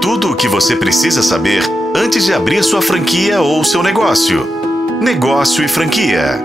Tudo o que você precisa saber antes de abrir sua franquia ou seu negócio. Negócio e franquia.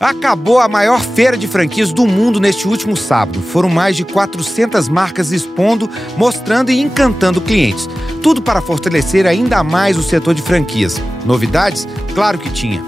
Acabou a maior feira de franquias do mundo neste último sábado. Foram mais de 400 marcas expondo, mostrando e encantando clientes. Tudo para fortalecer ainda mais o setor de franquias. Novidades? Claro que tinha.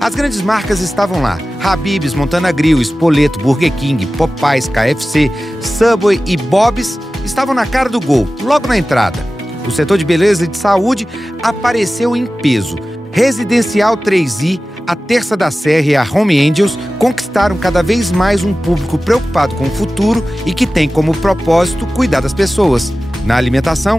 As grandes marcas estavam lá: Habib's, Montana Grill, Spoleto, Burger King, Popeyes, KFC, Subway e Bob's estavam na cara do gol, logo na entrada. O setor de beleza e de saúde apareceu em peso. Residencial 3i, a Terça da Serra e a Home Angels conquistaram cada vez mais um público preocupado com o futuro e que tem como propósito cuidar das pessoas. Na alimentação,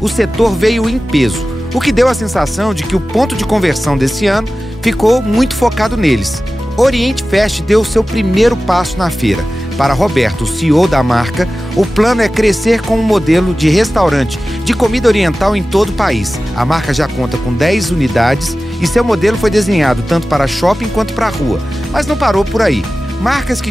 o setor veio em peso, o que deu a sensação de que o ponto de conversão desse ano ficou muito focado neles. Oriente Fest deu seu primeiro passo na feira. Para Roberto, CEO da marca, o plano é crescer com um modelo de restaurante de comida oriental em todo o país. A marca já conta com 10 unidades e seu modelo foi desenhado tanto para shopping quanto para rua. Mas não parou por aí. Marcas que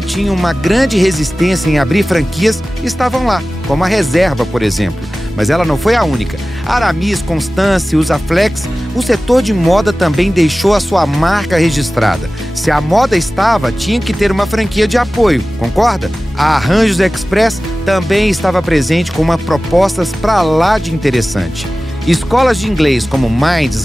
tinham uma grande resistência em abrir franquias estavam lá, como a Reserva, por exemplo. Mas ela não foi a única. Aramis, Constance, Usaflex, o setor de moda também deixou a sua marca registrada. Se a moda estava, tinha que ter uma franquia de apoio, concorda? A Arranjos Express também estava presente com uma propostas para lá de interessante. Escolas de inglês como Minds,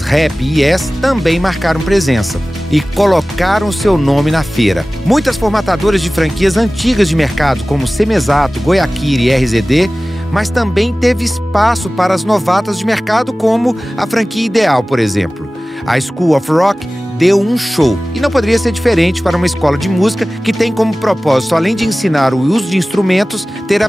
Rap e Yes também marcaram presença e colocaram seu nome na feira. Muitas formatadoras de franquias antigas de mercado, como Semesato, Goiaquiri e RZD, mas também teve espaço para as novatas de mercado, como a franquia Ideal, por exemplo. A School of Rock deu um show. E não poderia ser diferente para uma escola de música que tem como propósito, além de ensinar o uso de instrumentos, ter a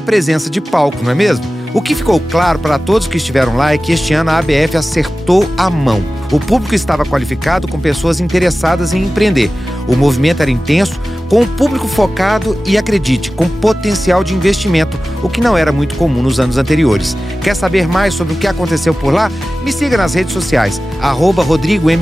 presença de palco, não é mesmo? O que ficou claro para todos que estiveram lá é que este ano a ABF acertou a mão. O público estava qualificado com pessoas interessadas em empreender. O movimento era intenso, com o público focado e, acredite, com potencial de investimento, o que não era muito comum nos anos anteriores. Quer saber mais sobre o que aconteceu por lá? Me siga nas redes sociais, arroba.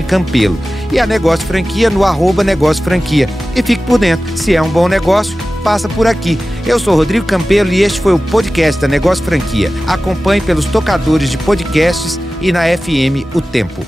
Campelo. E a Negócio Franquia no arroba Negócio Franquia. E fique por dentro. Se é um bom negócio, passa por aqui. Eu sou Rodrigo Campelo e este foi o podcast da Negócio Franquia. Acompanhe pelos tocadores de podcasts e na FM O Tempo.